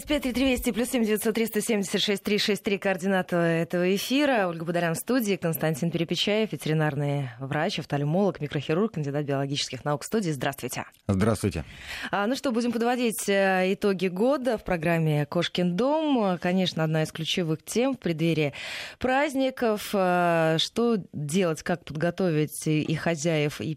553320 плюс 7 900 376 координата этого эфира. Ольга Бадарян в студии, Константин Перепечаев, ветеринарный врач, офтальмолог, микрохирург, кандидат биологических наук в студии. Здравствуйте. Здравствуйте. А, ну что, будем подводить э, итоги года в программе «Кошкин дом». Конечно, одна из ключевых тем в преддверии праздников. Э, что делать, как подготовить и хозяев, и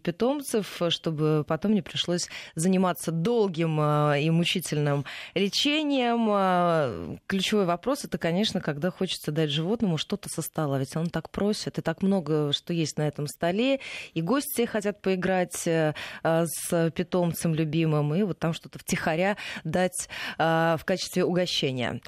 питомцев, чтобы потом не пришлось заниматься долгим э, и мучительным лечением, питанием. А, ключевой вопрос это, конечно, когда хочется дать животному что-то со стола. Ведь он так просит, и так много, что есть на этом столе. И гости хотят поиграть э, а, с питомцем любимым, и вот там что-то втихаря дать а, в качестве угощения.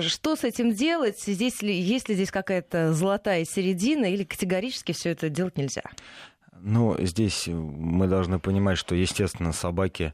Что с этим делать? Здесь ли, есть ли здесь какая-то золотая середина, или категорически все это делать нельзя? Ну, здесь мы должны понимать, что, естественно, собаки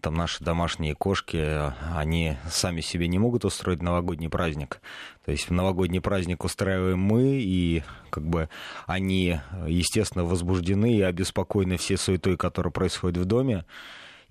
там наши домашние кошки, они сами себе не могут устроить новогодний праздник. То есть новогодний праздник устраиваем мы, и как бы они, естественно, возбуждены и обеспокоены всей суетой, которая происходит в доме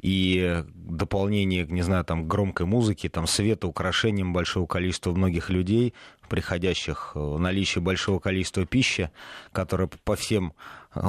и дополнение, не знаю, там, громкой музыки, там, света, украшением большого количества многих людей, приходящих, э, наличие большого количества пищи, которая по всем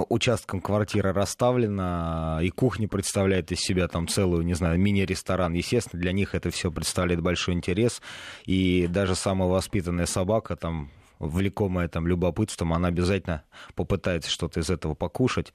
участкам квартиры расставлена, и кухня представляет из себя там целую, не знаю, мини-ресторан. Естественно, для них это все представляет большой интерес, и даже самая воспитанная собака там влекомая там любопытством, она обязательно попытается что-то из этого покушать.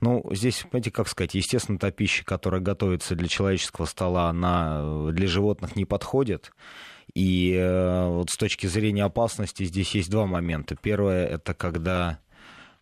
Ну, здесь, понимаете, как сказать, естественно, та пища, которая готовится для человеческого стола, она э, для животных не подходит. И э, вот с точки зрения опасности здесь есть два момента. Первое, это когда э,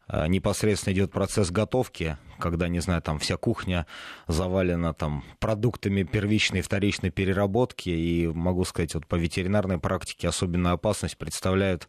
непосредственно идет процесс готовки, когда, не знаю, там вся кухня завалена там продуктами первичной и вторичной переработки, и могу сказать, вот по ветеринарной практике особенную опасность представляют а,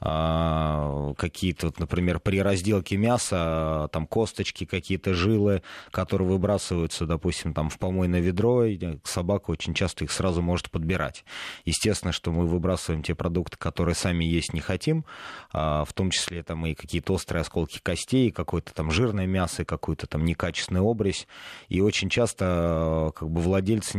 какие-то, вот, например, при разделке мяса, там косточки, какие-то жилы, которые выбрасываются, допустим, там в помойное ведро, и собака очень часто их сразу может подбирать. Естественно, что мы выбрасываем те продукты, которые сами есть не хотим, а, в том числе там и какие-то острые осколки костей, какое-то там жирное мясо, какую-то там некачественную обрезь. И очень часто как бы владельцы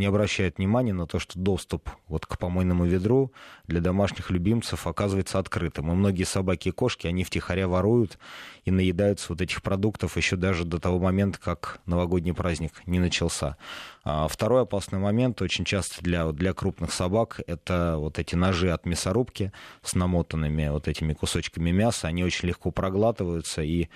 не обращают внимания на то, что доступ вот к помойному ведру для домашних любимцев оказывается открытым и многие собаки и кошки, они втихаря воруют и наедаются вот этих продуктов еще даже до того момента, как новогодний праздник не начался. А второй опасный момент, очень часто для, для крупных собак, это вот эти ножи от мясорубки с намотанными вот этими кусочками мяса, они очень легко проглатываются и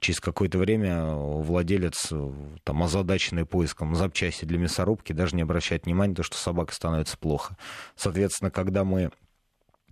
через какое-то время владелец, там, озадаченный поиском запчасти для мясорубки, даже не обращает внимания на то, что собака становится плохо. Соответственно, когда мы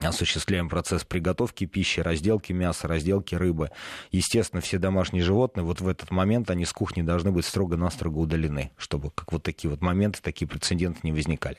осуществляем процесс приготовки пищи, разделки мяса, разделки рыбы. Естественно, все домашние животные вот в этот момент, они с кухни должны быть строго-настрого удалены, чтобы как вот такие вот моменты, такие прецеденты не возникали.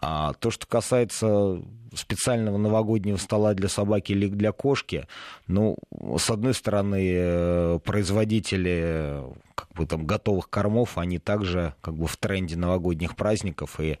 А то, что касается специального новогоднего стола для собаки или для кошки, ну, с одной стороны, э, производители как бы там готовых кормов, они также как бы в тренде новогодних праздников, и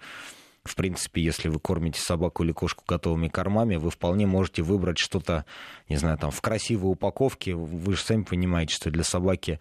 в принципе, если вы кормите собаку или кошку готовыми кормами, вы вполне можете выбрать что-то, не знаю, там в красивой упаковке. Вы же сами понимаете, что для собаки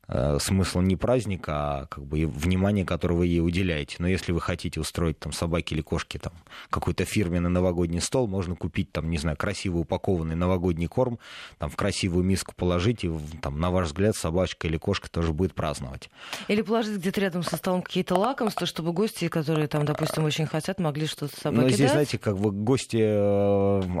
смысл не праздника, а как бы внимание, которое вы ей уделяете. Но если вы хотите устроить там собаке или кошке там какой-то фирменный новогодний стол, можно купить там, не знаю, красиво упакованный новогодний корм, там в красивую миску положить, и там, на ваш взгляд, собачка или кошка тоже будет праздновать. Или положить где-то рядом со столом какие-то лакомства, чтобы гости, которые там, допустим, очень хотят, могли что-то собаке Но здесь, дать? знаете, как бы гости, э,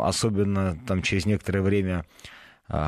особенно там через некоторое время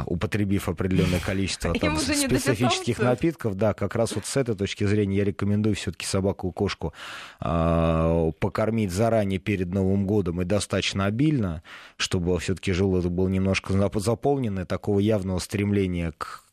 употребив определенное количество там, специфических напитков, да, как раз вот с этой точки зрения я рекомендую все-таки собаку-кошку э, покормить заранее перед Новым годом и достаточно обильно, чтобы все-таки желудок был немножко заполнен, и такого явного стремления к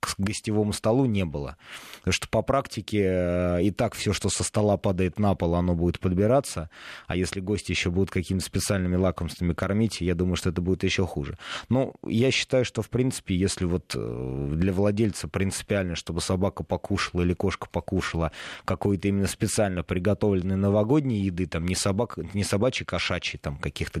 к гостевому столу не было. Потому что по практике э, и так все, что со стола падает на пол, оно будет подбираться. А если гости еще будут какими-то специальными лакомствами кормить, я думаю, что это будет еще хуже. Но я считаю, что, в принципе, если вот э, для владельца принципиально, чтобы собака покушала или кошка покушала какой-то именно специально приготовленной новогодней еды, там не, собак, не собачьи, кошачьи, там каких-то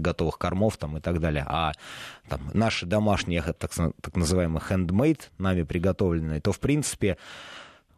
готовых кормов там, и так далее, а там, наши домашние, так, так называемые handmade, нами приготовленные, то, в принципе,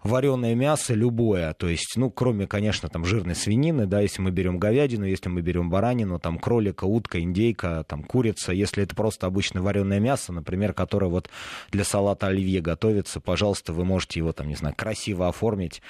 вареное мясо любое, то есть, ну, кроме, конечно, там жирной свинины, да, если мы берем говядину, если мы берем баранину, там кролика, утка, индейка, там курица, если это просто обычно вареное мясо, например, которое вот для салата оливье готовится, пожалуйста, вы можете его там, не знаю, красиво оформить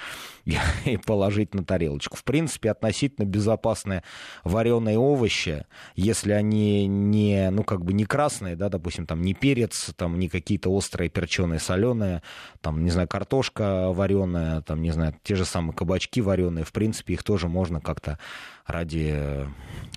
и, положить на тарелочку. В принципе, относительно безопасные вареные овощи, если они не, ну, как бы не красные, да, допустим, там не перец, там не какие-то острые, перченые, соленые, там, не знаю, картошка вареная, там, не знаю, те же самые кабачки вареные, в принципе, их тоже можно как-то ради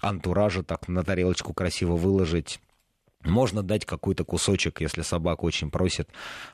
антуража так на тарелочку красиво выложить можно дать какой-то кусочек, если собака очень просит,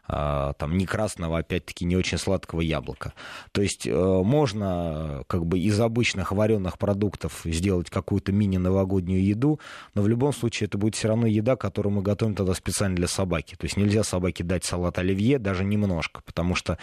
а, там, не красного, опять-таки, не очень сладкого яблока. То есть э, можно как бы из обычных вареных продуктов сделать какую-то мини-новогоднюю еду, но в любом случае это будет все равно еда, которую мы готовим тогда специально для собаки. То есть нельзя собаке дать салат оливье даже немножко, потому что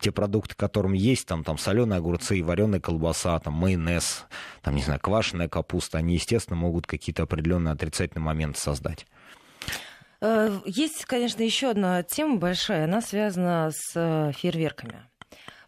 те продукты, которым есть, там, там соленые огурцы, вареная колбаса, там, майонез, там, не знаю, квашеная капуста, они, естественно, могут какие-то определенные отрицательные моменты создать. Э, есть, конечно, еще одна тема большая, она связана с э, фейерверками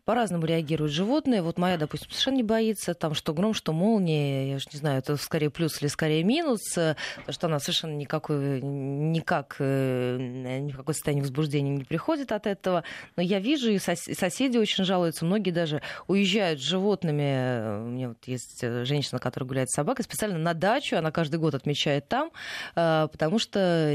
по-разному реагируют животные. Вот моя, допустим, совершенно не боится, там, что гром, что молния, я же не знаю, это скорее плюс или скорее минус, э, потому что она совершенно никакой, никак, э, ни какое состояние возбуждения не приходит от этого. Но я вижу, и соседи очень жалуются, многие даже уезжают с животными. У меня вот есть э, женщина, которая гуляет с собакой, специально на дачу, она каждый год отмечает там, потому что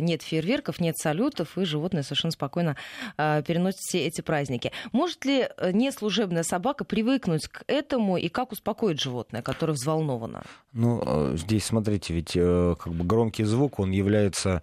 нет фейерверков, нет салютов, и животные совершенно спокойно переносят все эти праздники. Может ли не служебная собака привыкнуть к этому и как успокоить животное, которое взволновано? Ну, э, здесь, смотрите, ведь э, как бы громкий звук, он является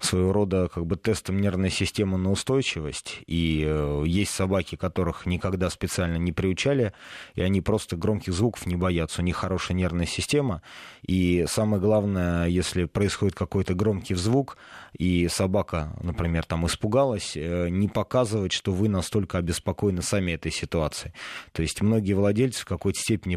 своего рода как бы тестом нервной системы на устойчивость. И э, есть собаки, которых никогда специально не приучали, и они просто громких звуков не боятся. У них хорошая нервная система. И самое главное, если происходит какой-то громкий звук, и собака, например, там испугалась, э, не показывать, что вы настолько обеспокоены сами этой ситуацией. То есть многие владельцы в какой-то степени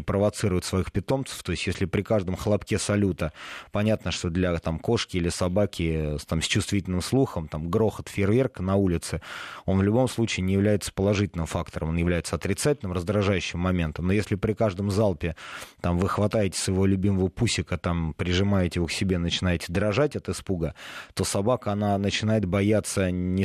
провоцируют своих питомцев, то есть если при каждом хлопке салюта понятно, что для там, кошки или собаки там, с чувствительным слухом, там, грохот фейерверка на улице, он в любом случае не является положительным фактором, он является отрицательным, раздражающим моментом. Но если при каждом залпе там, вы хватаете своего любимого пусика, там, прижимаете его к себе, начинаете дрожать от испуга, то собака она начинает бояться не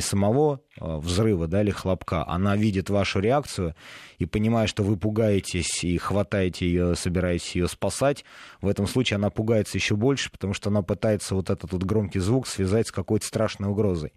самого э, взрыва да, или хлопка, она видит вашу реакцию и понимая, что вы пугаетесь и хватаете ее, собираетесь ее спасать, в этом случае она пугается еще больше, потому что она пытается вот этот вот громкий звук связать с какой-то страшной угрозой.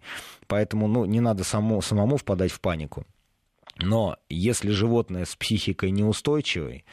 Поэтому ну, не надо самому, самому впадать в панику. Но если животное с психикой неустойчивой,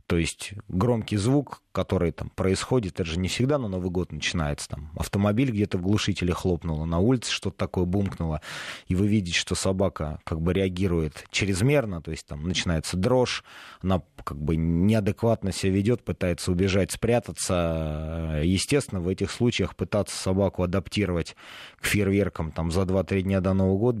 то есть громкий звук, который там происходит, это же не всегда на Новый год начинается. Там автомобиль где-то в глушителе хлопнуло, на улице что-то такое бумкнуло, и вы видите, что собака как бы реагирует чрезмерно, то есть там начинается дрожь, она как бы неадекватно себя ведет, пытается убежать, спрятаться. Естественно, в этих случаях пытаться собаку адаптировать к фейерверкам там за 2-3 дня до Нового года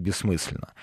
бессмысленно.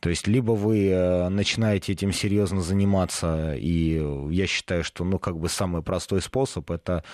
То есть либо вы э, начинаете этим серьезно заниматься, и я считаю, что ну как бы самый простой способ это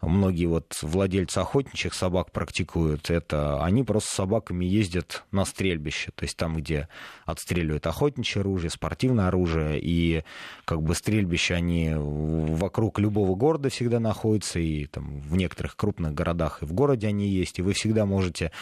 многие вот владельцы охотничьих собак практикуют, это они просто с собаками ездят на стрельбище, то есть там, где отстреливают охотничье оружие, спортивное оружие, и как бы стрельбища, они вокруг любого города всегда находятся, и там в некоторых крупных городах и в городе они есть, и вы всегда можете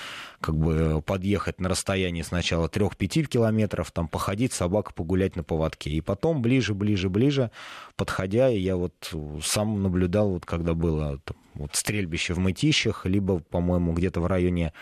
как бы подъехать на расстоянии сначала 3-5 километров, там походить, собака погулять на поводке, и потом ближе, ближе, ближе, подходя, я вот сам наблюдал, вот когда было вот стрельбище в Мытищах, либо, по-моему, где-то в районе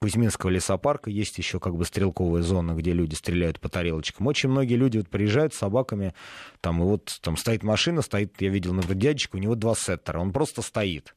Кузьминского лесопарка есть еще как бы стрелковая зона, где люди стреляют по тарелочкам. Очень многие люди вот приезжают с собаками, там, и вот там стоит машина, стоит, я видел, например, дядечка, у него два сеттера, он просто стоит.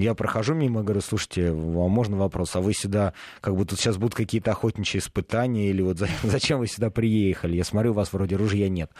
Я прохожу мимо, говорю, слушайте, а можно вопрос? А вы сюда, как бы тут сейчас будут какие-то охотничьи испытания, или вот зачем вы сюда приехали? Я смотрю, у вас вроде ружья нет.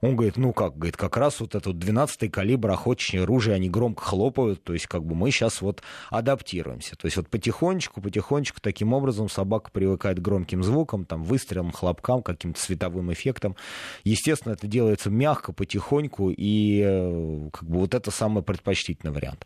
Он говорит, ну как, говорит, как раз вот этот 12-й калибр охотничье оружие, они громко хлопают, то есть как бы мы сейчас вот адаптируемся. То есть вот потихонечку, потихонечку таким образом собака привыкает к громким звукам, там, выстрелам, хлопкам, каким-то световым эффектам. Естественно, это делается мягко, потихоньку, и э, как бы вот это самый предпочтительный вариант.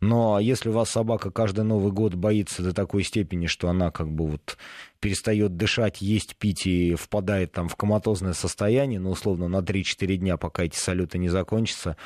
Но если у вас собака каждый Новый год боится до такой степени, что она как бы вот перестает дышать, есть, пить и впадает там в коматозное состояние, ну, условно, на 3-4 дня, пока эти салюты не закончатся,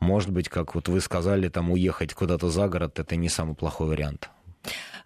может быть, как вот вы сказали, там уехать куда-то за город, это не самый плохой вариант.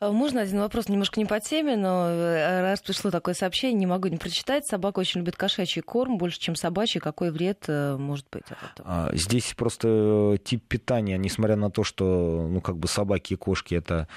Э, можно один вопрос немножко не по теме, но э, раз пришло такое сообщение, не могу не прочитать. Собака очень любит кошачий корм больше, чем собачий. Какой вред э, может быть от этого? А, здесь просто тип питания, несмотря на то, что ну, как бы собаки и кошки это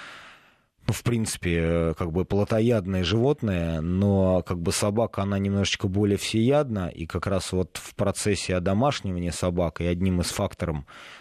в принципе, э, как бы плотоядное животное, но как бы собака, она немножечко более всеядна, и как раз вот в процессе одомашнивания собак, и одним из факторов,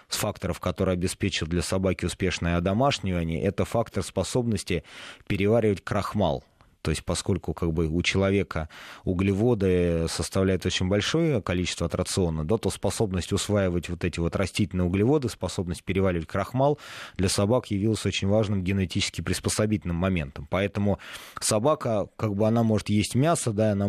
с факторов, который обеспечил для собаки успешное одомашнивание, это фактор способности переваривать крахмал. То есть поскольку как бы у человека углеводы составляют очень большое количество от рациона, да, то способность усваивать вот эти вот растительные углеводы, способность переваривать крахмал для собак явилась очень важным генетически приспособительным моментом. Поэтому собака, как бы она может есть мясо, да, она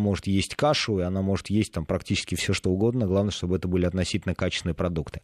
может есть кашу, и она может есть там практически все что угодно, главное, чтобы это были относительно качественные продукты.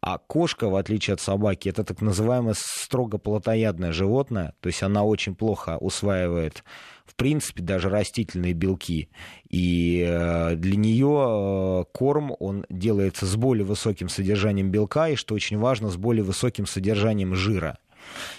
А кошка, в отличие от собаки, это так называемое строго плотоядное животное, то есть она очень плохо усваивает в принципе, даже растительные белки. И э, для нее э, корм, он делается с более высоким содержанием белка, и, что очень важно, с более высоким содержанием жира.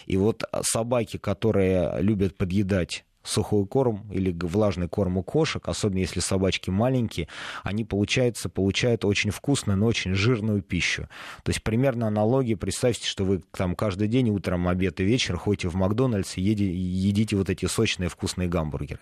И вот собаки, которые любят подъедать сухой корм или влажный корм у кошек, особенно если собачки маленькие, они, получается, получают очень вкусную, но очень жирную пищу. То есть примерно аналогия, представьте, что вы там каждый день, утром, обед и вечер ходите в Макдональдс и едите, вот эти сочные вкусные гамбургеры.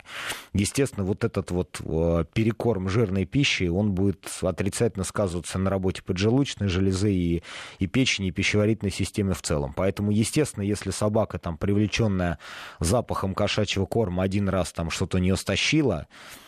Естественно, вот этот вот э, перекорм жирной пищи, он будет отрицательно сказываться на работе поджелудочной железы и, и печени, и пищеварительной системы в целом. Поэтому, естественно, если собака там привлеченная запахом кошачьего корма, норм один раз там что-то у нее стащило,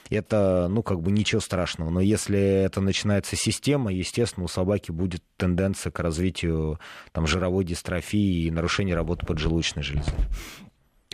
это, ну, как бы ничего страшного. Но если это начинается система, естественно, у собаки будет тенденция к развитию там, жировой дистрофии и нарушения работы поджелудочной железы.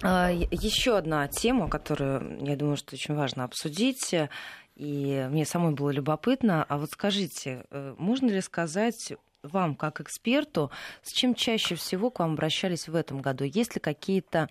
А, еще одна тема, которую, я думаю, что очень важно обсудить, и мне самой было любопытно. А вот скажите, э, можно ли сказать вам, как эксперту, с чем чаще всего к вам обращались в этом году? Есть ли какие-то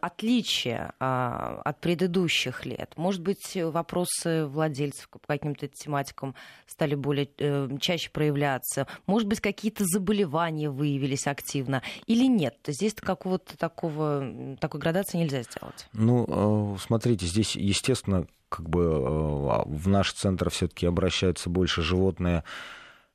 отличия а, от предыдущих лет? Может быть, вопросы владельцев по каким-то тематикам стали более э, чаще проявляться? Может быть, какие-то заболевания выявились активно или нет? Здесь какого-то такого, такой градации нельзя сделать. Ну, э, смотрите, здесь, естественно, как бы э, в наш центр все-таки обращаются больше животные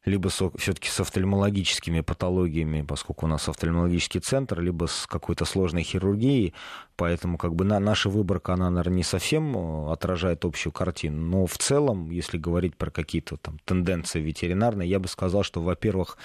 либо все-таки с офтальмологическими патологиями, поскольку у нас офтальмологический центр, либо с какой-то сложной хирургией, поэтому как бы на, наша выборка, она, наверное, не совсем э, отражает общую картину, но в целом, если говорить про какие-то там тенденции ветеринарные, я бы сказал, что, во-первых,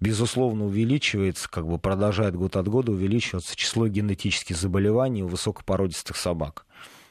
безусловно, увеличивается, как бы продолжает год от года увеличиваться число генетических заболеваний у высокопородистых собак.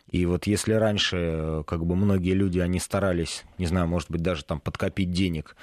И вот если раньше, э, как бы многие люди, они старались, не знаю, может быть, даже там подкопить денег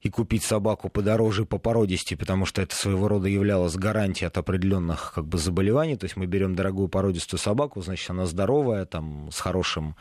и купить собаку подороже по породисти, потому что это своего рода являлось гарантией от определенных как бы заболеваний. То есть мы берем дорогую породистую собаку, значит, она здоровая, там, с хорошим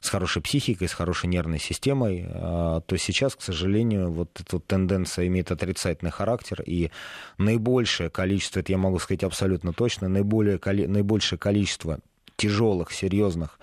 с хорошей психикой, с хорошей нервной системой, а, то сейчас, к сожалению, вот эта тенденция имеет отрицательный характер, и наибольшее количество, это я могу сказать абсолютно точно, наиболее, наибольшее количество тяжелых, серьезных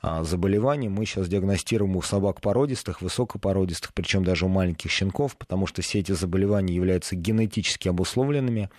а, заболеваний мы сейчас диагностируем у собак породистых, высокопородистых, причем даже у маленьких щенков, потому что все эти заболевания являются генетически обусловленными,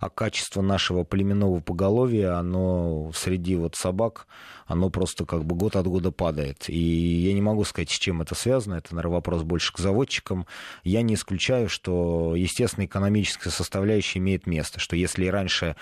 а качество нашего племенного поголовья, оно среди вот собак, оно просто как бы год от года падает. И я не могу сказать, с чем это связано, это, наверное, вопрос больше к заводчикам. Я не исключаю, что, естественно, экономическая составляющая имеет место, что если раньше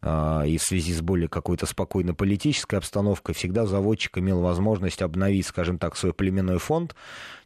и в связи с более какой-то спокойной политической обстановкой всегда заводчик имел возможность обновить, скажем так, свой племенной фонд,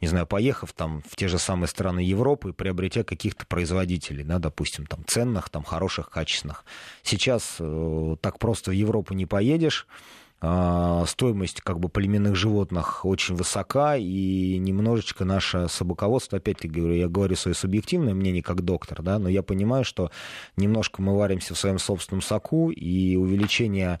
не знаю, поехав там в те же самые страны Европы, приобретя каких-то производителей, да, допустим, там ценных, там хороших, качественных. Сейчас э, так просто в Европу не поедешь, а, стоимость как бы племенных животных очень высока, и немножечко наше собаководство, опять-таки говорю, я говорю свое субъективное мнение как доктор, да, но я понимаю, что немножко мы варимся в своем собственном соку, и увеличение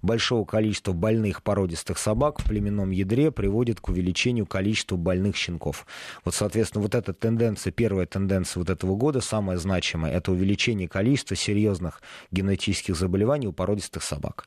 большого количества больных породистых собак в племенном ядре приводит к увеличению количества больных щенков. Вот, соответственно, вот эта тенденция, первая тенденция вот этого года, самая значимая, это увеличение количества серьезных генетических заболеваний у породистых собак.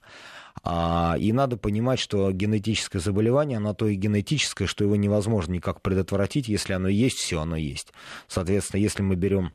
А, и надо понимать, что генетическое заболевание, оно то и генетическое, что его невозможно никак предотвратить. Если оно есть, все оно есть. Соответственно, если мы берем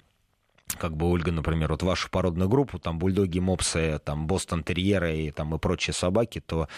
как бы Ольга, например, вот вашу породную группу, там бульдоги, мопсы, там бостон терьеры и там и прочие собаки, то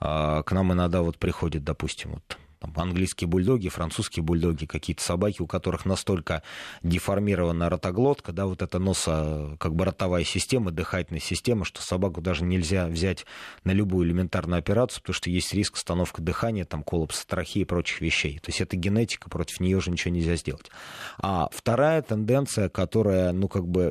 э, к нам иногда вот приходит, допустим, вот там, английские бульдоги, французские бульдоги, какие-то собаки, у которых настолько деформирована ротоглотка, да, вот эта носа, как бы ротовая система, дыхательная система, что собаку даже нельзя взять на любую элементарную операцию, потому что есть риск остановки дыхания, там, коллапса трахеи и прочих вещей. То есть это генетика, против нее уже ничего нельзя сделать. А вторая тенденция, которая, ну, как бы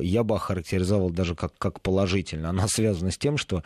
я бы охарактеризовал даже как, как положительно, она связана с тем, что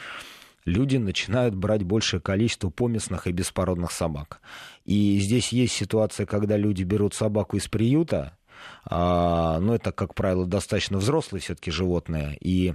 люди начинают брать большее количество поместных и беспородных собак. И здесь есть ситуация, когда люди берут собаку из приюта, а, но это, как правило, достаточно взрослые все-таки животные, и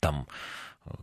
там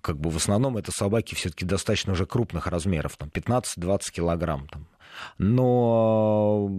как бы в основном это собаки все-таки достаточно уже крупных размеров, там 15-20 килограмм. Там. Но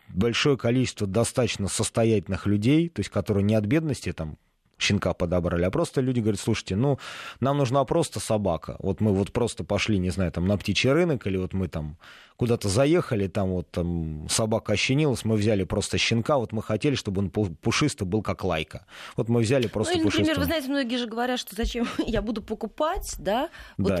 большое количество достаточно состоятельных людей, то есть которые не от бедности там щенка подобрали, а просто люди говорят, слушайте, ну, нам нужна просто собака. Вот мы вот просто пошли, не знаю, там на птичий рынок, или вот мы там куда-то заехали, там вот там собака ощенилась, мы взяли просто щенка, вот мы хотели, чтобы он пушистый был как лайка. Вот мы взяли просто ну, или, например, вы знаете, многие же говорят, что зачем я буду покупать, да, вот да,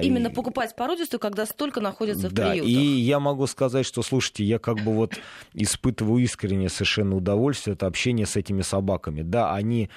именно и... покупать породистую, когда столько находится в да, приютах. и я могу сказать, что, слушайте, я как бы вот испытываю искреннее совершенно удовольствие от общения с этими собаками. Да, они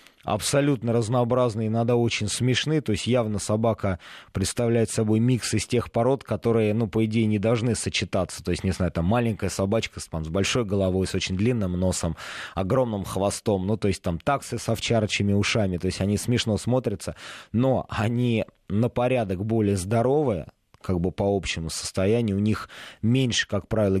абсолютно разнообразные, иногда очень смешные. То есть явно собака представляет собой микс из тех пород, которые, ну, по идее, не должны сочетаться. То есть, не знаю, там маленькая собачка там, с большой головой, с очень длинным носом, огромным хвостом. Ну, то есть там таксы с овчарочьими ушами. То есть они смешно смотрятся, но они на порядок более здоровые, как бы по общему состоянию, у них меньше, как правило,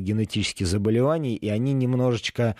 генетических заболеваний, и они немножечко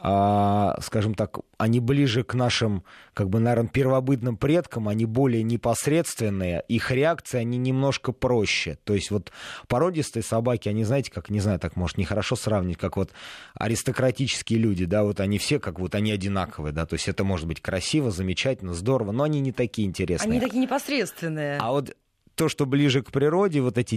скажем так, они ближе к нашим, как бы, наверное, первобытным предкам, они более непосредственные, их реакции, они немножко проще. То есть вот породистые собаки, они, знаете, как, не знаю, так может нехорошо сравнить, как вот аристократические люди, да, вот они все, как вот они одинаковые, да, то есть это может быть красиво, замечательно, здорово, но они не такие интересные. Они такие непосредственные. А вот то, что ближе к природе, вот эти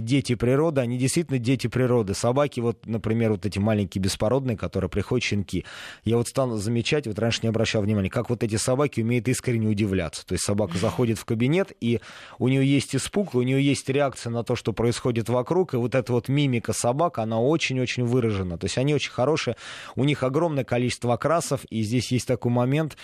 дети природы, они действительно дети природы. Собаки, вот, например, вот эти маленькие беспородные, которые приходят, щенки. Я вот стал замечать, вот раньше не обращал внимания, как вот эти собаки умеют искренне удивляться. То есть собака заходит в кабинет, и у нее есть испуг, у нее есть реакция на то, что происходит вокруг, и вот эта вот мимика собак, она очень-очень выражена. То есть они очень хорошие, у них огромное количество окрасов, и здесь есть такой момент,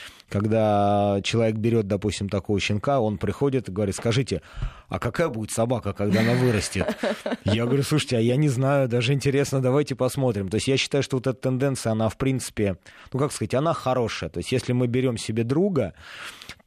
когда человек берет, допустим, такого щенка, он приходит и говорит, скажите, а какая будет собака, когда она вырастет? Я говорю, слушайте, а я не знаю, даже интересно, давайте посмотрим. То есть я считаю, что вот эта тенденция, она в принципе, ну как сказать, она хорошая. То есть если мы берем себе друга,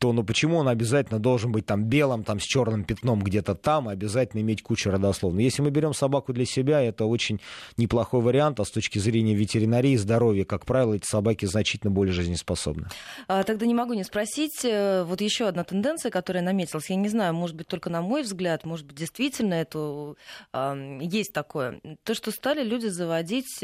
то ну почему он обязательно должен быть там белым, там с черным пятном где-то там, обязательно иметь кучу родословной. Если мы берем собаку для себя, это очень неплохой вариант, а с точки зрения ветеринарии, здоровья, как правило, эти собаки значительно более жизнеспособны. А, тогда не могу не спросить, э, вот еще одна тенденция, которая наметилась, я не знаю, может быть, только на мой взгляд, может быть, действительно это э, есть такое, то, что стали люди заводить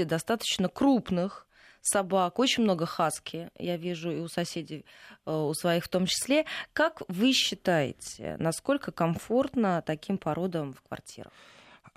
достаточно крупных собак, очень много хаски, я вижу и у соседей, э, у своих в том числе. Как вы считаете, насколько комфортно таким породам в квартирах?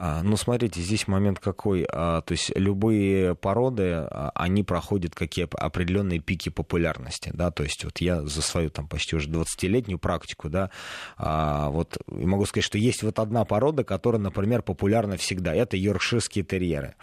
А, ну, смотрите, здесь момент какой. А, то есть любые породы, а, они проходят какие определенные пики популярности, да, то есть вот я за свою там почти уже 20-летнюю практику, да, вот могу сказать, что есть вот одна порода, которая, например, популярна всегда, это йоркширские терьеры.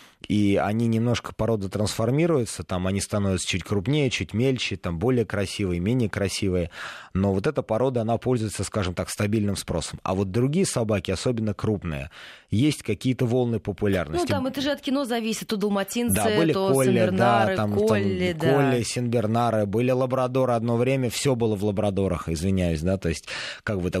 И они немножко порода трансформируются, там они становятся чуть крупнее, чуть мельче, там более красивые, менее красивые, но вот эта порода, она пользуется, скажем так, стабильным спросом. А вот другие собаки, особенно крупные, есть какие-то волны популярности. Ну, там это же от кино зависит, то далматинцы, да, были то Колли, Сенбернары, да, там, Колли, там, да. Колли, Сенбернары, были лабрадоры одно время, все было в лабрадорах, извиняюсь, да, то есть как бы это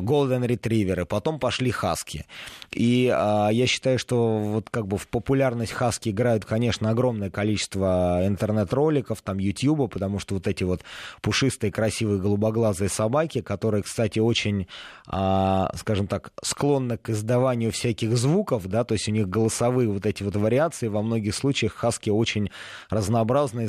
голден ретриверы, потом пошли хаски. И а, я считаю, что вот как бы в популярность хаски играют, конечно, огромное количество интернет-роликов, там, Ютьюба, потому что вот эти вот пушистые, красивые, голубоглазые собаки, которые, кстати, очень, а, скажем так, склонны к издаванию всяких звуков, да, то есть у них голосовые вот эти вот вариации, во многих случаях хаски очень разнообразные,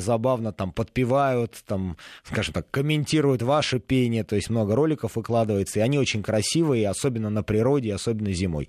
забавно там подпевают, там, скажем так, комментируют ваше пение, то есть много роликов выкладывается, и они очень красивые, особенно на природе, особенно зимой.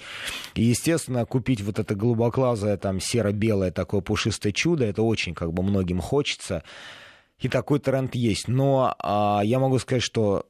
И, естественно, купить вот это голубоглазое, там, серо-белое такое пушистое чудо, это очень как бы многим хочется. И такой тренд есть. Но а, я могу сказать, что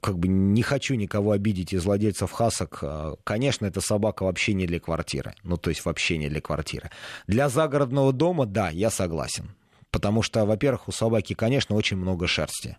как бы не хочу никого обидеть из владельцев хасок. А, конечно, эта собака вообще не для квартиры. Ну, то есть вообще не для квартиры. Для загородного дома, да, я согласен. Потому что, во-первых, у собаки, конечно, очень много шерсти.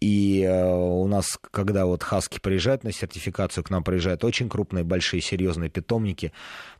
И э, у нас, когда вот хаски приезжают на сертификацию, к нам приезжают очень крупные, большие, серьезные питомники.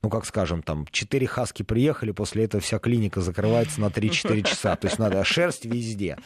Ну, как скажем, там, 4 хаски приехали, после этого вся клиника закрывается на 3-4 часа. То есть надо шерсть везде.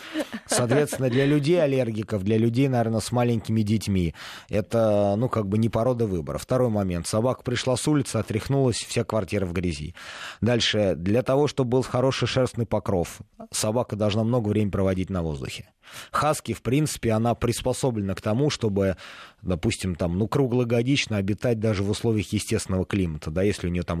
Соответственно, для людей аллергиков, для людей, наверное, с маленькими детьми, это, ну, как бы не порода выбора. Второй момент. Собака пришла с улицы, отряхнулась, вся квартира в грязи. Дальше. Для того, чтобы был хороший шерстный покров, собака должна много времени проводить на воздухе. Хаски, в принципе, она приспособлена к тому, чтобы, допустим, там, ну, круглогодично обитать даже в условиях естественного климата, да, если у нее там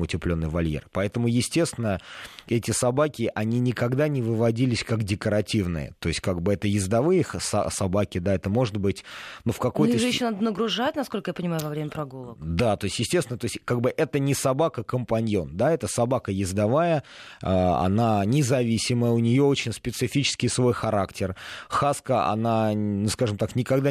утепленный вольер. Поэтому, естественно, эти собаки, они никогда не выводились как декоративные. То есть, как бы это ездовые собаки, да, это может быть, ну, в какой-то... Ну, же еще надо нагружать, насколько я понимаю, во время прогулок. Да, то есть, естественно, то есть, как бы это не собака-компаньон, да, это собака ездовая, а, она независимая, у нее очень специфический свой характер Хаска, она, ну, скажем так, никогда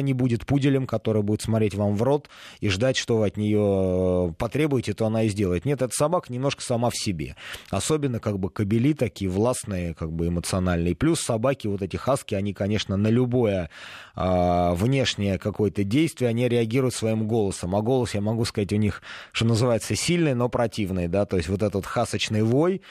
не будет пуделем, который будет смотреть вам в рот и ждать, что вы от нее э, потребуете, то она и сделает. Нет, эта собака немножко сама в себе. Особенно как бы кобели такие властные, как бы эмоциональные. Плюс собаки, вот эти хаски, они, конечно, на любое а, внешнее какое-то действие, они реагируют своим голосом. А голос, я могу сказать, у них, что называется, сильный, но противный, да, то есть вот этот хасочный вой,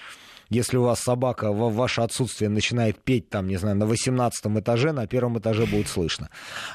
если у вас собака в ваше отсутствие начинает петь, там, не знаю, на 18 этаже, на первом этаже будет слышно.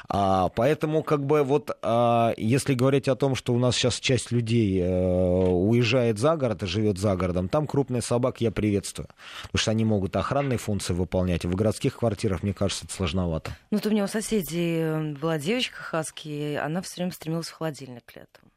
А, поэтому, как бы, вот, а, если говорить о том, что у нас сейчас часть людей а, уезжает за город и живет за городом, там крупные собак я приветствую. Потому что они могут охранные функции выполнять. В городских квартирах, мне кажется, это сложновато. Ну, вот у меня у соседей была девочка хаски, она все время стремилась в холодильник летом.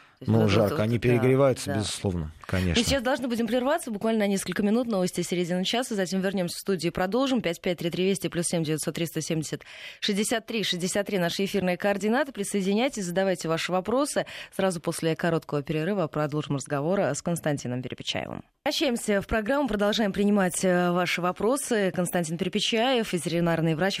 Ну, жарко, они перегреваются, да, безусловно, конечно. И сейчас должны будем прерваться буквально на несколько минут, новости середины часа, затем вернемся в студию и продолжим. 553320 плюс 7 900 370 63 63 наши эфирные координаты. Присоединяйтесь, задавайте ваши вопросы. Сразу после короткого перерыва продолжим разговор с Константином Перепечаевым. Возвращаемся в программу, продолжаем принимать э, ваши вопросы. Константин Перепечаев, ветеринарный врач,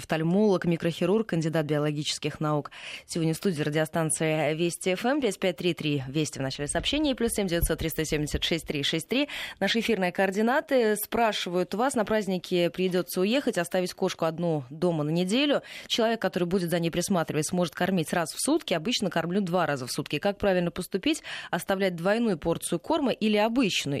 офтальмолог, микрохирург, кандидат биологических наук. Сегодня в студии радиостанции Вести ФМ 5533 Вести в начале сообщения, плюс 7 900 376 363. Наши эфирные координаты спрашивают вас, на праздники придется уехать, оставить кошку одну дома на неделю. Человек, который будет за ней присматривать, сможет кормить раз в сутки. Обычно кормлю два раза в сутки. Как правильно поступить? Оставлять двойную порцию корма или обычную,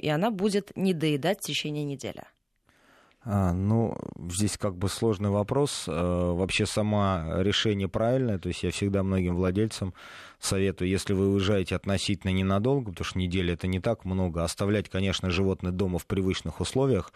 и она будет не доедать в течение недели? А, ну, здесь как бы сложный вопрос. А, вообще сама решение правильное. То есть я всегда многим владельцам советую, если вы уезжаете относительно ненадолго, потому что неделя это не так много, оставлять, конечно, животное дома в привычных условиях,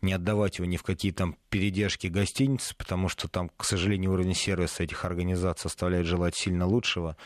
не отдавать его ни в какие там передержки гостиниц, потому что там, к сожалению, уровень сервиса этих организаций оставляет желать сильно лучшего.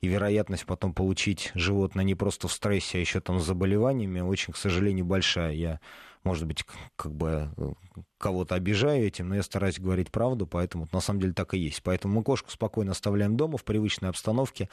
И вероятность потом получить животное не просто в стрессе, а еще там с заболеваниями очень, к сожалению, большая. Я может быть, как бы э, кого-то обижаю этим, но я стараюсь говорить правду, поэтому на самом деле так и есть. Поэтому мы кошку спокойно оставляем дома в привычной обстановке.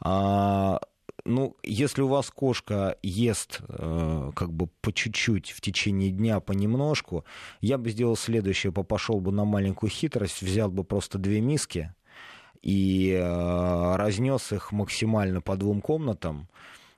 А, ну, если у вас кошка ест э, как бы по чуть-чуть в течение дня, понемножку, я бы сделал следующее, пошел бы на маленькую хитрость, взял бы просто две миски и э, разнес их максимально по двум комнатам,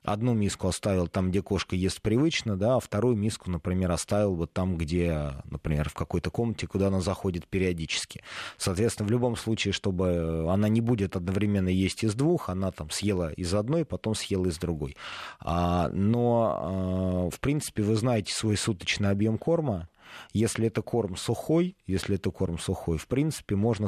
одну миску оставил там, где кошка ест привычно, да, а вторую миску, например, оставил вот там, где, например, в какой-то комнате, куда она заходит периодически. Соответственно, в любом случае, чтобы она не будет одновременно есть из двух, она там съела из одной, потом съела из другой. А, но, а, в принципе, вы знаете свой суточный объем корма, если это корм сухой, если это корм сухой, в принципе, можно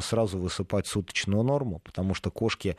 сразу высыпать суточную норму, потому что кошки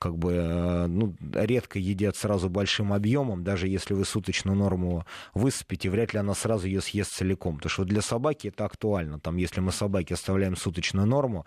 как бы э, ну, редко едят сразу большим объемом, даже если вы суточную норму высыпите, вряд ли она сразу ее съест целиком. Потому что для собаки это актуально. Там, если мы собаке оставляем суточную норму,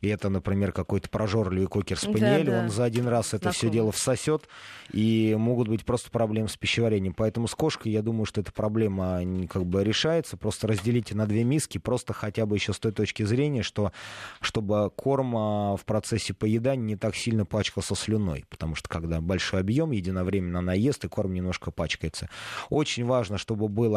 и это, например, какой-то прожорливый кокер-спаниель, да, да. он за один раз это все дело всосет, и могут быть просто проблемы с пищеварением. Поэтому с кошкой, я думаю, что эта проблема как бы решается. Просто разделите на две миски, просто хотя бы еще с той точки зрения, что чтобы корм а, в процессе поедания не так сильно пачкался со слюной, потому что когда большой объем, единовременно она и корм немножко пачкается. Очень важно, чтобы был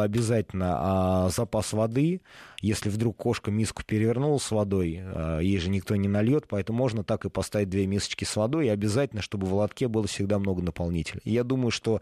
обязательно а, запас воды. Если вдруг кошка миску перевернула с водой, а, ей же никто не нальет, поэтому можно так и поставить две мисочки с водой, и обязательно, чтобы в лотке было всегда много наполнителя. Я думаю, что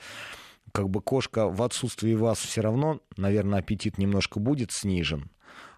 как бы кошка в отсутствии вас все равно, наверное, аппетит немножко будет снижен.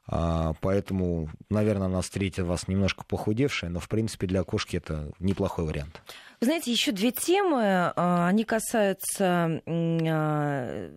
А, поэтому, наверное, она встретит вас немножко похудевшая, но, в принципе, для кошки это неплохой вариант. Вы знаете, еще две темы, а, они касаются а,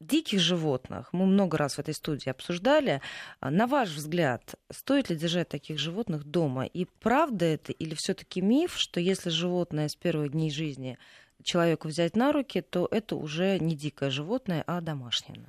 диких животных. Мы много раз в этой студии обсуждали. На ваш взгляд, стоит ли держать таких животных дома? И правда это или все-таки миф, что если животное с первых дней жизни человеку взять на руки, то это уже не дикое животное, а домашнее?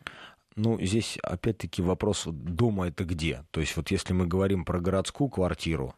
Ну, здесь опять-таки вопрос, дома это где? То есть вот если мы говорим про городскую квартиру,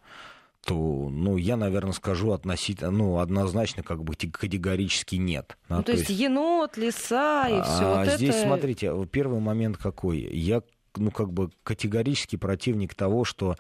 то, ну, я, наверное, скажу относительно, ну, однозначно, как бы категорически нет. Да? Ну, то, то есть, есть енот, лиса и все. А вот здесь, это... смотрите, первый момент какой. Я, ну, как бы категорически противник того, что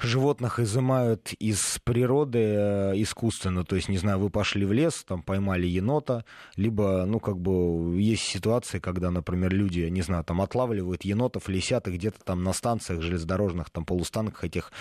животных изымают из природы э, искусственно. То есть, не знаю, вы пошли в лес, там поймали енота, либо, ну, как бы, есть ситуации, когда, например, люди, не знаю, там отлавливают енотов, лисят, и где-то там на станциях железнодорожных, там полустанках этих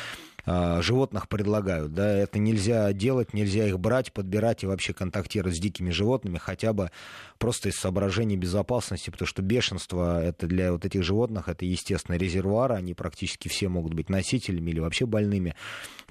животных предлагают. Да, это нельзя делать, нельзя их брать, подбирать и вообще контактировать с дикими животными, хотя бы просто из соображений безопасности, потому что бешенство это для вот этих животных это естественно резервуар, они практически все могут быть носителями или вообще больными.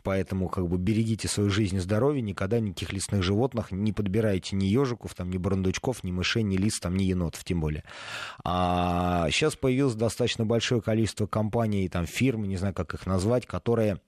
Поэтому как бы берегите свою жизнь и здоровье, никогда никаких лесных животных не подбирайте ни ежиков, там, ни брундучков, ни мышей, ни лис, там, ни енотов, тем более. А сейчас появилось достаточно большое количество компаний, там, фирм, не знаю, как их назвать, которые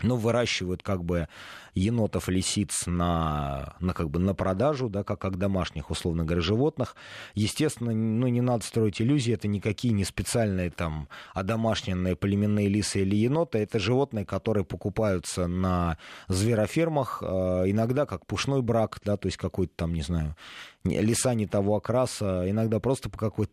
ну, выращивают как бы енотов, лисиц на, на, как бы на продажу, да, как, как домашних, условно говоря, животных. Естественно, ну, не надо строить иллюзии, это никакие не специальные там одомашненные племенные лисы или еноты, это животные, которые покупаются на зверофермах, э, иногда как пушной брак, да, то есть какой-то там, не знаю, леса не того окраса, иногда просто по какой-то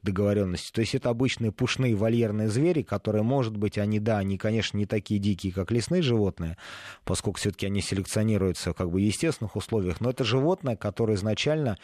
договоренности. То есть это обычные пушные вольерные звери, которые, может быть, они, да, они, конечно, не такие дикие, как лесные животные, поскольку все-таки они селекционируются как бы в естественных условиях, но это животное, которое изначально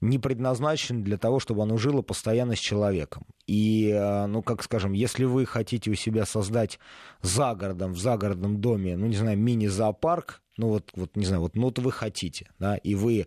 не предназначен для того, чтобы оно жило постоянно с человеком. И, э, ну, как скажем, если вы хотите у себя создать за городом, в загородном доме, ну, не знаю, мини-зоопарк, ну, вот, вот, не знаю, вот, ну, вот вы хотите, да, и вы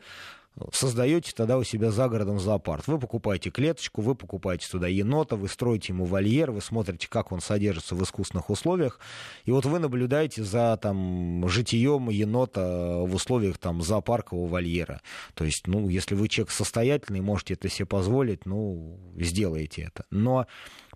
создаете тогда у себя за городом зоопарк. Вы покупаете клеточку, вы покупаете туда енота, вы строите ему вольер, вы смотрите, как он содержится в искусственных условиях, и вот вы наблюдаете за там, житием енота в условиях там, зоопаркового вольера. То есть, ну, если вы человек состоятельный, можете это себе позволить, ну, сделайте это. Но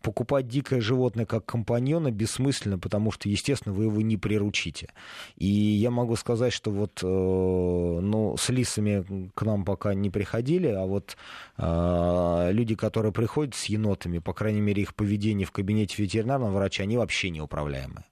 покупать дикое животное как компаньона бессмысленно, потому что, естественно, вы его не приручите. И я могу сказать, что вот э, ну, с лисами к нам пока не приходили, а вот э, люди, которые приходят с енотами, по крайней мере, их поведение в кабинете ветеринарного врача, они вообще неуправляемые.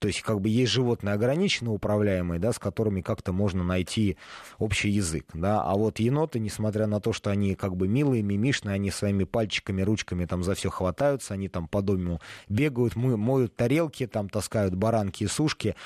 То есть как бы есть животные ограниченно управляемые, да, с которыми как-то можно найти общий язык, да, а вот еноты, несмотря на то, что они как бы милые, мимишные, они своими пальчиками, ручками там за все хватаются, они там по дому бегают, моют тарелки, там таскают баранки и сушки,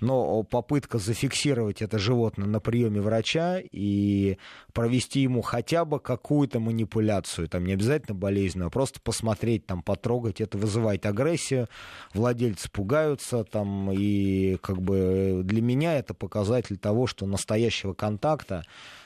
но попытка зафиксировать это животное на приеме врача и провести ему хотя бы какую-то манипуляцию, там не обязательно болезненную, а просто посмотреть, там потрогать, это вызывает агрессию, владельцы пугаются, там там, и как бы для меня это показатель того, что настоящего контакта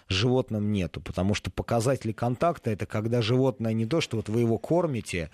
животным нету, потому что показатели контакта это когда животное не то, что вот вы его кормите,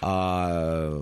а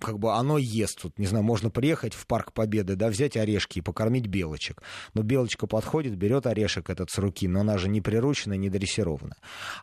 как бы оно ест. Вот, не знаю, можно приехать в Парк Победы, да, взять орешки и покормить белочек. Но белочка подходит, берет орешек этот с руки, но она же не прирученная, не дрессированная.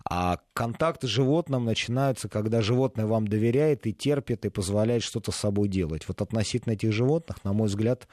А контакт с животным начинаются, когда животное вам доверяет и терпит, и позволяет что-то с собой делать. Вот относительно этих животных, на мой взгляд,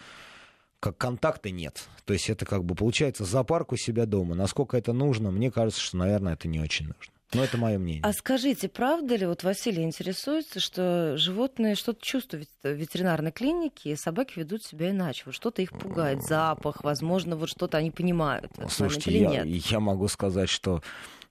как контакта нет. То есть это как бы получается зоопарк у себя дома. Насколько это нужно, мне кажется, что, наверное, это не очень нужно. Но это мое мнение. А скажите, правда ли, вот Василий интересуется, что животные что-то чувствуют в ветеринарной клинике, и собаки ведут себя иначе? Вот что-то их пугает, запах, возможно, вот что-то они понимают. Слушайте, я, я могу сказать, что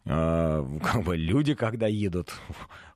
э, как бы люди, когда едут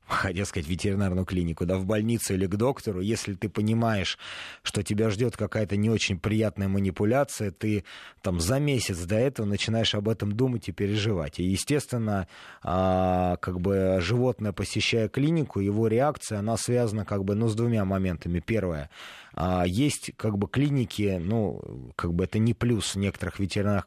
хотел сказать, ветеринарную клинику, да, в больницу или к доктору, если ты понимаешь, что тебя ждет какая-то не очень приятная манипуляция, ты там за месяц до этого начинаешь об этом думать и переживать. И, естественно, а, как бы животное, посещая клинику, его реакция, она связана как бы, ну, с двумя моментами. Первое, а, есть как бы клиники, ну, как бы это не плюс некоторых ветеринарных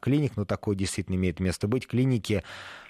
клиник, но такое действительно имеет место быть, клиники,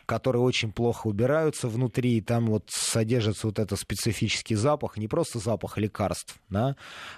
которые очень плохо убираются внутри, и там вот содержится вот этот специфический запах, не просто запах лекарств, да,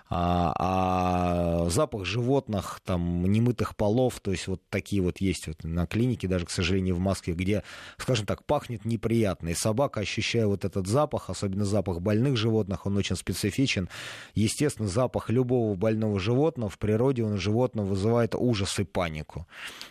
а, а запах животных, там, немытых полов, то есть вот такие вот есть вот на клинике, даже, к сожалению, в Москве, где, скажем так, пахнет неприятно, и собака, ощущая вот этот запах, особенно запах больных животных, он очень специфичен, естественно, запах любого больного животного в природе, он у животного вызывает ужас и панику.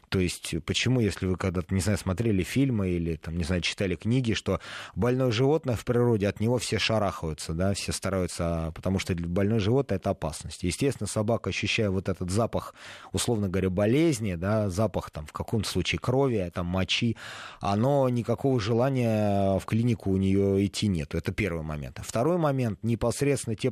То есть, почему, если вы когда-то, не знаю, смотрели фильмы или, там, не знаю, читали книги, что больное животное в природе, от него все шарахаются, да, все стараются, потому что больное животное — это опасность. Естественно, собака, ощущая вот этот запах, условно говоря, болезни, да, запах, там, в каком-то случае крови, там, мочи, оно никакого желания в клинику у нее идти нет. Это первый момент. Второй момент — непосредственно те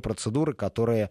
процедуры, которые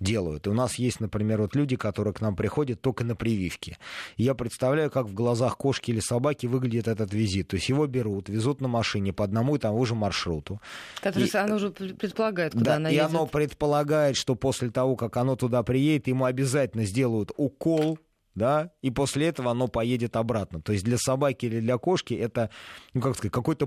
делают. И у нас есть, например, вот люди, которые к нам приходят только на прививки. И я представляю, как в глазах кошки или собаки выглядит этот визит. То есть его берут, везут на машине по одному и тому же маршруту. Который и, оно уже предполагает, куда да, она и едет. оно предполагает, что после того, как оно туда приедет, ему обязательно сделают укол да, и после этого оно поедет обратно. То есть для собаки или для кошки это, ну, как сказать, какой-то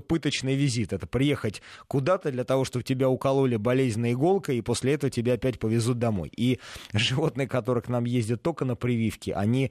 пыточный визит. Это приехать куда-то для того, чтобы тебя укололи болезненной иголкой, и после этого тебя опять повезут домой. И животные, которые к нам ездят только на прививки, они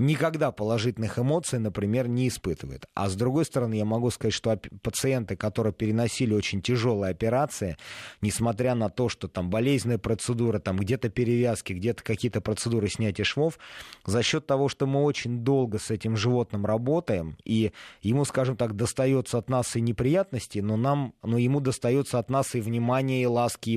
никогда положительных эмоций, например, не испытывает. А с другой стороны, я могу сказать, что пациенты, которые переносили очень тяжелые операции, несмотря на то, что там болезненная процедура, там где-то перевязки, где-то какие-то процедуры снятия швов, за счет того, что мы очень долго с этим животным работаем, и ему, скажем так, достается от нас и неприятности, но нам, но ему достается от нас и внимание, и ласки, и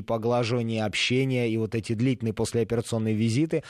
поглаживание, и общение, и вот эти длительные послеоперационные визиты.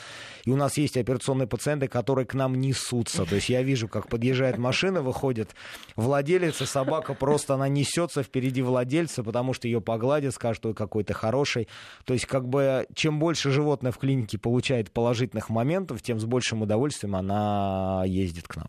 И у нас есть операционные пациенты, которые к нам нам несутся. То есть я вижу, как подъезжает машина, выходит владелец, и собака просто, она несется впереди владельца, потому что ее погладят, скажут, ой, какой то хороший. То есть как бы чем больше животное в клинике получает положительных моментов, тем с большим удовольствием она ездит к нам.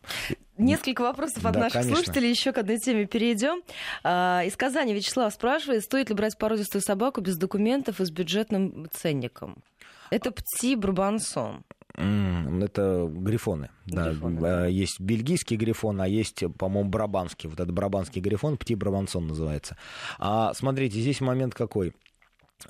Несколько вопросов от да, наших конечно. слушателей. Еще к одной теме перейдем. А, из Казани Вячеслав спрашивает, стоит ли брать породистую собаку без документов и с бюджетным ценником? Это Пти Брабансон. Это грифоны. грифоны да. да. Есть бельгийский грифон, а есть, по-моему, брабанский. Вот этот брабанский грифон, Пти Брабансон называется. А, смотрите, здесь момент какой.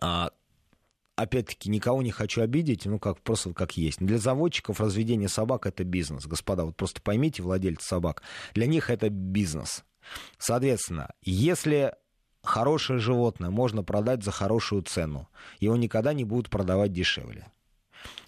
А, опять-таки, никого не хочу обидеть, ну, как просто как есть. Для заводчиков разведение собак — это бизнес. Господа, вот просто поймите, владельцы собак, для них это бизнес. Соответственно, если хорошее животное можно продать за хорошую цену, его никогда не будут продавать дешевле.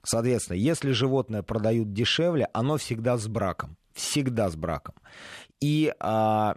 Соответственно, если животное продают дешевле, оно всегда с браком. Всегда с браком. И а,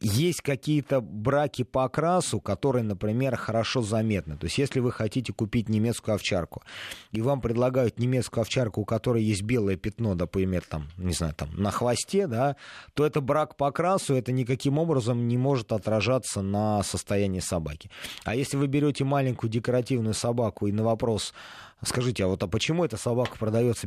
есть какие-то браки по окрасу, которые, например, хорошо заметны. То есть, если вы хотите купить немецкую овчарку, и вам предлагают немецкую овчарку, у которой есть белое пятно, например, там, не знаю, там, на хвосте, да, то это брак по окрасу, это никаким образом не может отражаться на состоянии собаки. А если вы берете маленькую декоративную собаку и на вопрос, Скажите, а вот а почему эта собака продается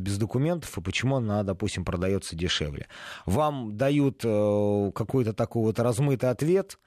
без документов и почему она, допустим, продается дешевле? Вам дают э, какой-то такой вот размытый ответ,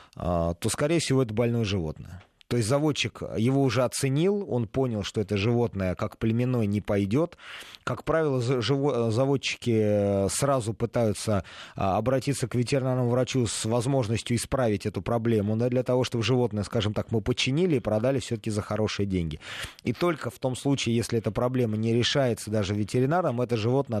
э, то, скорее всего, это больное животное. То есть заводчик его уже оценил, он понял, что это животное как племенное не пойдет. Как правило, заводчики сразу пытаются а, обратиться к ветеринарному врачу с возможностью исправить эту проблему, да, для того, чтобы животное, скажем так, мы починили и продали все-таки за хорошие деньги. И только в том случае, если эта проблема не решается даже ветеринаром, это животное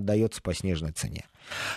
отдается по снежной цене.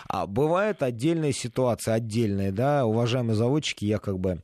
А бывает отдельная ситуация, отдельная, да, уважаемые заводчики, я как бы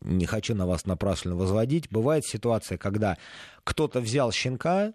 не хочу на вас напрасленно возводить, бывает ситуация, когда кто-то взял щенка,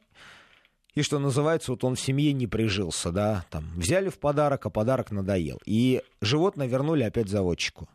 и что называется, вот он в семье не прижился, да, там, взяли в подарок, а подарок надоел. И животное вернули опять заводчику.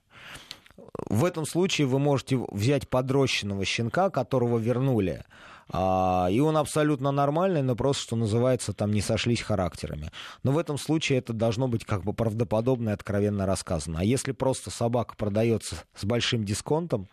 В этом случае вы можете взять подрощенного щенка, которого вернули, а, и он абсолютно нормальный, но просто, что называется, там не сошлись характерами. Но в этом случае это должно быть как бы правдоподобно и откровенно рассказано. А если просто собака продается с большим дисконтом,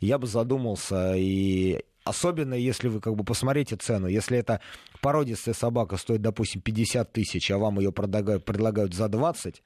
я бы задумался и Особенно, если вы как бы посмотрите цену. Если это породистая собака стоит, допустим, 50 тысяч, а вам ее предлагают, за 20,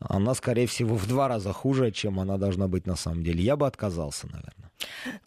она, скорее всего, в два раза хуже, чем она должна быть на самом деле. Я бы отказался, наверное.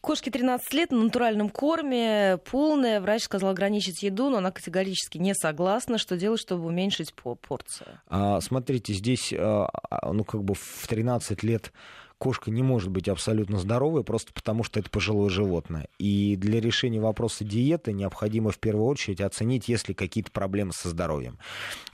Кошке 13 лет на натуральном корме, полная. Врач сказал ограничить еду, но она категорически не согласна. Что делать, чтобы уменьшить порцию? А, смотрите, здесь, а, а, ну, как бы в 13 лет кошка не может быть абсолютно здоровой, просто потому что это пожилое животное. И для решения вопроса диеты необходимо в первую очередь оценить, есть ли какие-то проблемы со здоровьем.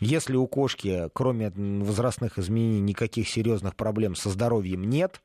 Если у кошки, кроме возрастных изменений, никаких серьезных проблем со здоровьем нет,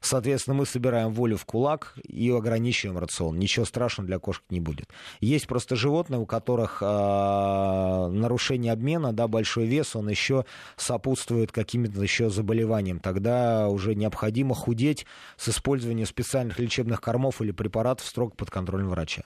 Соответственно, мы собираем волю в кулак и ограничиваем рацион. Ничего страшного для кошек не будет. Есть просто животные, у которых э, нарушение обмена, да, большой вес, он еще сопутствует каким-то еще заболеваниям. Тогда уже необходимо худеть с использованием специальных лечебных кормов или препаратов строго под контролем врача.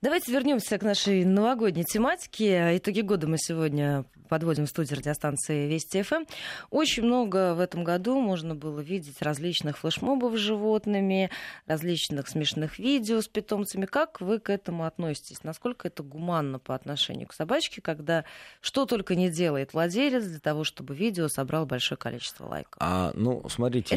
Давайте вернемся к нашей новогодней тематике. Итоги года мы сегодня подводим в студии радиостанции Вести ФМ. Очень много в этом году можно было видеть различных флешмобов с животными, различных смешных видео с питомцами. Как вы к этому относитесь? Насколько это гуманно по отношению к собачке, когда что только не делает владелец для того, чтобы видео собрало большое количество лайков? А, ну, смотрите...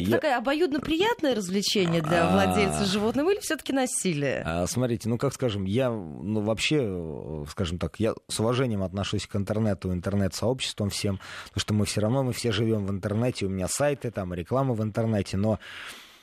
Это я... такое обоюдно приятное развлечение для а. владельца животного или все таки насилие? А, смотрите, ну, как скажем, я ну, вообще, скажем так, я с уважением отношусь к интернету, интернет-сообществам всем, потому что мы все равно, мы все живем в интернете, у меня сайты, там реклама в интернете, но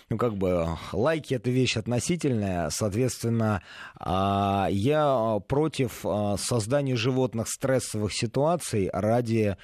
ну, как бы, лайки — это вещь относительная, соответственно, а, я против а, создания животных стрессовых ситуаций ради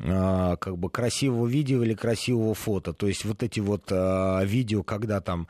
а, как бы красивого видео или красивого фото. То есть вот эти вот видео, когда там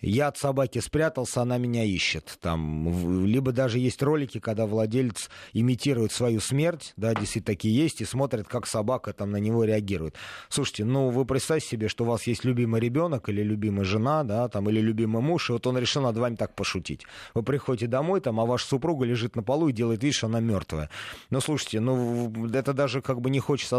я от собаки спрятался, она меня ищет. Там, либо даже есть ролики, когда владелец имитирует свою смерть, да, действительно такие есть, и смотрит, как собака там на него реагирует. Слушайте, ну вы представьте себе, что у вас есть любимый ребенок или любимая жена, да, там, или любимый муж, и вот он решил над вами так пошутить. Вы приходите домой, там, а ваша супруга лежит на полу и делает вид, что она мертвая. Ну, слушайте, ну, это даже как бы не хочется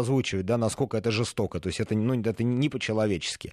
озвучивать, да, насколько это жестоко. То есть это, ну, это не по-человечески.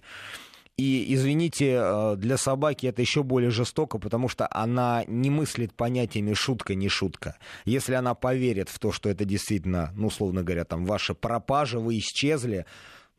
И, извините, э, для собаки это еще более жестоко, потому что она не мыслит понятиями шутка, не шутка. Если она поверит в то, что это действительно, ну, условно говоря, там, ваша пропажа, вы исчезли,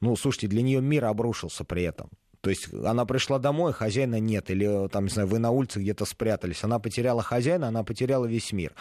ну, слушайте, для нее мир обрушился при этом. То есть она пришла домой, хозяина нет, или там, не знаю, вы на улице где-то спрятались. Она потеряла хозяина, она потеряла весь мир.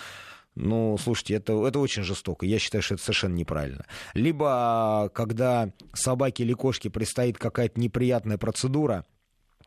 Ну, слушайте, это, это очень жестоко. Я считаю, что это совершенно неправильно. Либо, когда собаке или кошке предстоит какая-то неприятная процедура,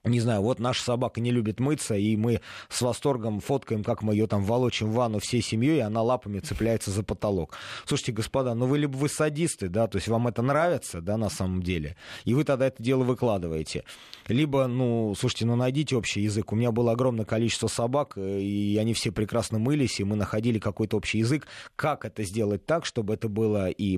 не знаю, вот наша собака не любит мыться, и мы с восторгом фоткаем, как мы ее там волочим в ванну всей семьей, и она лапами цепляется за потолок. Слушайте, господа, ну вы либо вы садисты, да, то есть вам это нравится, да, на самом деле, и вы тогда это дело выкладываете. Либо, ну, слушайте, ну найдите общий язык. У меня было огромное количество собак, э, и они все прекрасно мылись, и мы находили какой-то общий язык, как это сделать так, чтобы это было и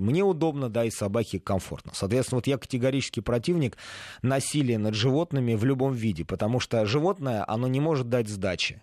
мне удобно, да, и собаке комфортно. Соответственно, вот я категорически противник насилия над животными в любом виде, потому что животное, оно не может дать сдачи.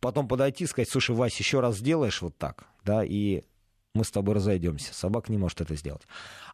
Потом подойти и сказать, слушай, Вась, еще раз сделаешь вот так, да, и мы с тобой разойдемся. Собака не может это сделать.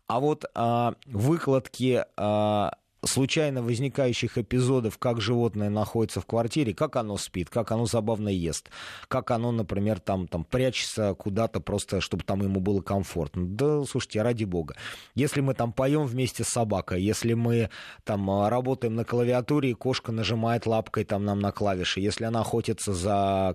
А вот а, выкладки а, случайно возникающих эпизодов, как животное находится в квартире, как оно спит, как оно забавно ест, как оно, например, там, там прячется куда-то просто, чтобы там ему было комфортно. Да, слушайте, ради бога. Если мы там поем вместе с собакой, если мы там а, работаем на клавиатуре, и кошка нажимает лапкой там нам на клавиши, если она охотится за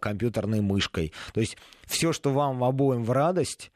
компьютерной мышкой, то есть все, что вам обоим в радость,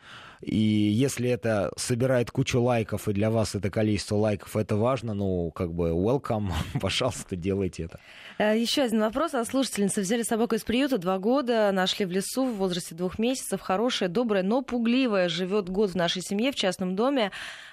и если это собирает кучу лайков, и для вас это количество лайков, это важно, ну, как бы, welcome, пожалуйста, делайте это. Э, Еще один вопрос. А слушательница взяли собаку из приюта два года, нашли в лесу в возрасте двух месяцев. Хорошая, добрая, но пугливая. Живет год в нашей семье, в частном доме,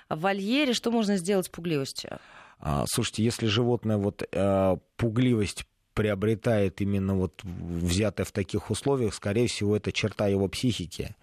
в вольере. Что можно сделать с пугливостью? А, слушайте, если животное вот э, пугливость приобретает именно вот взятое в таких условиях, скорее всего, это черта его психики.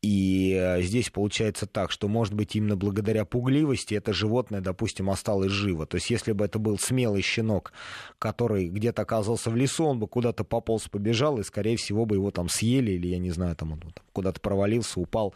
И э, здесь получается так, что, может быть, именно благодаря пугливости это животное, допустим, осталось живо. То есть, если бы это был смелый щенок, который где-то оказался в лесу, он бы куда-то пополз, побежал, и, скорее всего, бы его там съели, или, я не знаю, там он куда-то провалился, упал.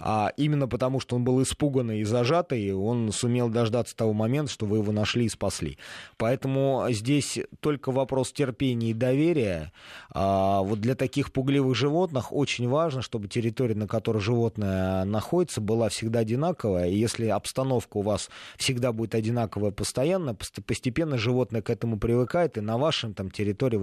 А именно потому, что он был испуганный и зажатый, он сумел дождаться того момента, что вы его нашли и спасли. Поэтому здесь только вопрос терпения и доверия. А вот для таких пугливых животных очень важно, чтобы территория, на которой животное находится, была всегда одинаковая. И если обстановка у вас всегда будет одинаковая постоянно, постепенно животное к этому привыкает, и на вашем там, территории, в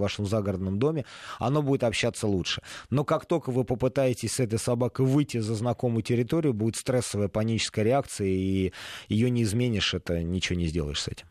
вашем загородном доме оно будет общаться лучше. Но как только вы попытаетесь с этой собакой выйти за знакомую территорию, будет стрессовая паническая реакция, и ее не изменишь, это ничего не сделаешь с этим.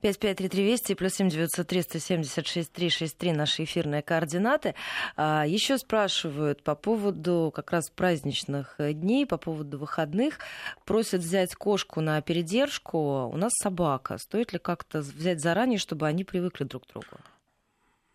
553320 плюс 7903 176 363 наши эфирные координаты. А, еще спрашивают по поводу как раз праздничных дней, по поводу выходных. Просят взять кошку на передержку. У нас собака. Стоит ли как-то взять заранее, чтобы они привыкли друг к другу?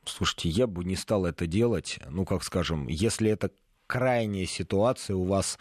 Слушайте, я бы не стал это делать. Ну, как скажем, если это крайняя ситуация, у вас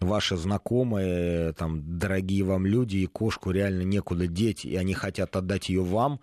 ваши знакомые, там, дорогие вам люди, и кошку реально некуда деть, и они хотят отдать ее вам,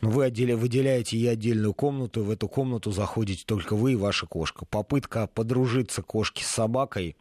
но вы отделя, выделяете ей отдельную комнату, в эту комнату заходите только вы и ваша кошка. Попытка подружиться кошки с собакой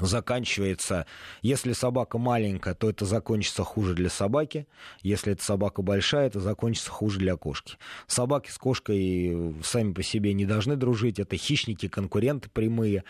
заканчивается, если собака маленькая, то это закончится хуже для собаки, если эта собака большая, это закончится хуже для кошки. Собаки с кошкой сами по себе не должны дружить, это хищники, конкуренты прямые,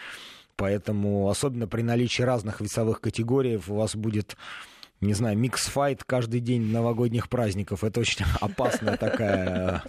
Поэтому, особенно при наличии разных весовых категорий, у вас будет не знаю, mix fight каждый день новогодних праздников. Это очень опасная такая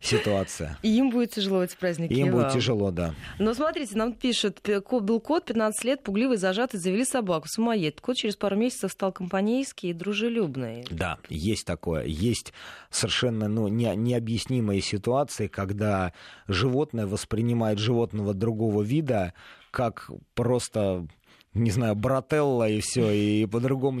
ситуация. И им будет тяжело эти праздники. Им будет тяжело, да. Но смотрите, нам пишут, был кот, 15 лет, пугливый, зажатый, завели собаку, самоед. Кот через пару месяцев стал компанейский и дружелюбный. Да, есть такое. Есть совершенно ну, не, необъяснимые ситуации, когда животное воспринимает животного другого вида как просто не знаю, брателла и все, и по-другому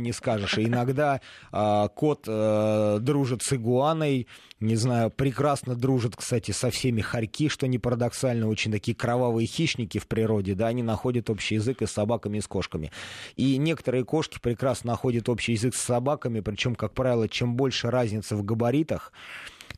не скажешь. И иногда э, кот э, дружит с игуаной, не знаю, прекрасно дружит, кстати, со всеми хорьки, что не парадоксально, очень такие кровавые хищники в природе, да, они находят общий язык и с собаками, и с кошками. И некоторые кошки прекрасно находят общий язык с собаками, причем, как правило, чем больше разница в габаритах,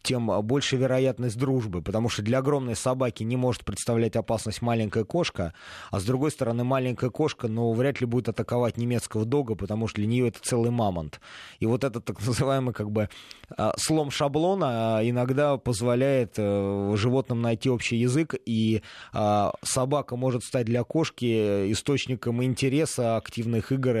тем больше вероятность дружбы, потому что для огромной собаки не может представлять опасность маленькая кошка, а с другой стороны маленькая кошка, но вряд ли будет атаковать немецкого дога, потому что для нее это целый мамонт. И вот этот так называемый как бы а, слом шаблона а, иногда позволяет э, животным найти общий язык, и а, собака может стать для кошки источником интереса, активных игр, и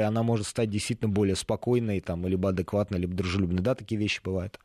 она может стать действительно более спокойной, там, либо адекватной, либо дружелюбной. Да, такие вещи бывают.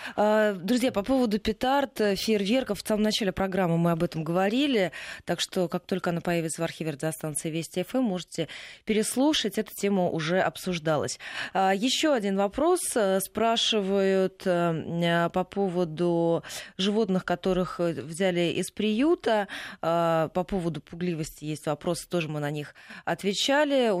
Друзья, по поводу петард, э, фейерверков, в самом начале программы мы об этом говорили, так что как только она появится в архиве радиостанции Вести ФМ, можете переслушать, эта тема уже обсуждалась. А, еще один вопрос э, спрашивают э, по поводу животных, которых взяли из приюта, а, по поводу пугливости есть вопросы, тоже мы на них отвечали. У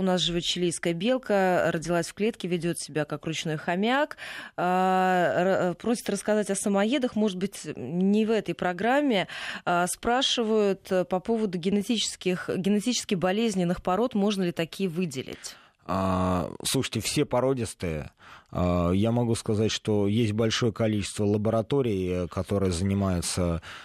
нас живет чилийская белка, родилась в клетке, ведет себя как ручной хомяк, а, просит рассказать о самоедах людоедах, может быть, не в этой программе, а, спрашивают э, по поводу генетических, генетически болезненных пород, можно ли такие выделить? А, слушайте, все породистые. А, я могу сказать, что есть большое количество лабораторий, которые занимаются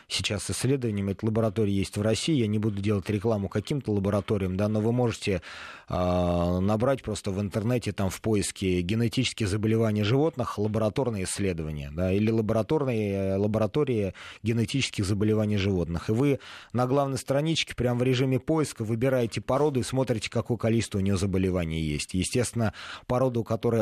сейчас исследованиями. Эта лаборатория есть в России. Я не буду делать рекламу каким-то лабораториям, да, но вы можете а, набрать просто в интернете там в поиске генетические заболевания животных лабораторные исследования, да, или лабораторные лаборатории генетических заболеваний животных. И вы на главной страничке прямо в режиме поиска выбираете породу и смотрите, какое количество у нее заболеваний есть. Естественно, порода, у которой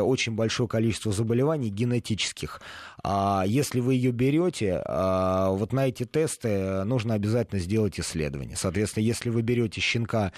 очень большое количество заболеваний генетических. А если вы ее берете, а, вот на эти тесты нужно обязательно сделать исследование. Соответственно, если вы берете щенка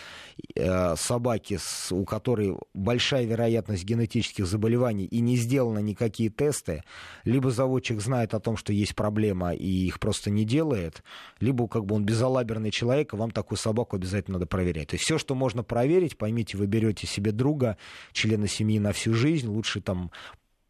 э, собаки, у которой большая вероятность генетических заболеваний и не сделаны никакие тесты, либо заводчик знает о том, что есть проблема и их просто не делает, либо как бы он безалаберный человек, и вам такую собаку обязательно надо проверять. То есть все, что можно проверить, поймите, вы берете себе друга, члена семьи на всю жизнь. Лучше там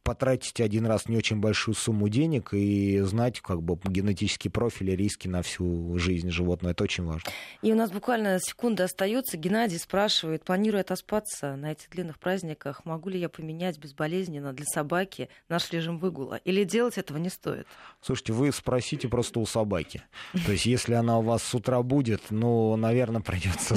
потратить один раз не очень большую сумму денег и знать как бы генетический профиль и риски на всю жизнь животного. Это очень важно. И у нас буквально секунда остается. Геннадий спрашивает, планирую отоспаться на этих длинных праздниках, могу ли я поменять безболезненно для собаки наш режим выгула? Или делать этого не стоит? Слушайте, вы спросите просто у собаки. То есть, если она у вас с утра будет, ну, наверное, придется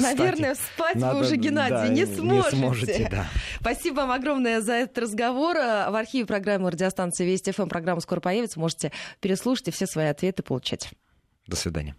Наверное, спать вы уже, Геннадий, не сможете. Спасибо вам огромное за этот разговор. В архиве архиве программы радиостанции Вести ФМ. Программа скоро появится. Можете переслушать и все свои ответы получать. До свидания.